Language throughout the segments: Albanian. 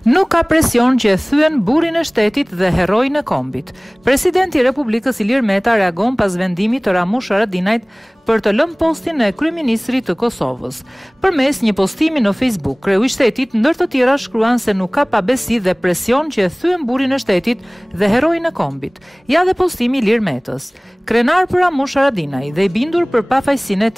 Nuk ka presion që e thyen burrin e shtetit dhe heroin e kombit. Presidenti i Republikës Ilir Meta reagon pas vendimit të Ramush Haradinajt për të lënë postin e kryeministrit të Kosovës. Përmes një postimi në Facebook, kreu i shtetit ndër të tjera shkruan se nuk ka pabesi dhe presion që e thyen burrin e shtetit dhe heroin e kombit. Ja dhe postimi i Ilir Metës. Krenar për Ramush Haradinaj dhe i bindur për pafajësinë e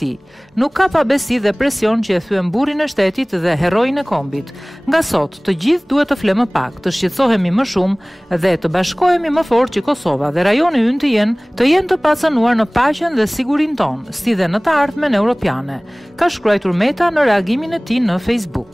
tij. Nuk ka pabesi dhe presion që e thyen burrin e shtetit dhe heroin e kombit. Nga sot, të gjithë duhet të flemë më pak, të shqetësohemi më shumë dhe të bashkohemi më fort që Kosova dhe rajoni ynë të jenë të jenë të pacenuar në paqen dhe sigurinë tonë, si dhe në të ardhmen europiane, ka shkruajtur Meta në reagimin e tij në Facebook.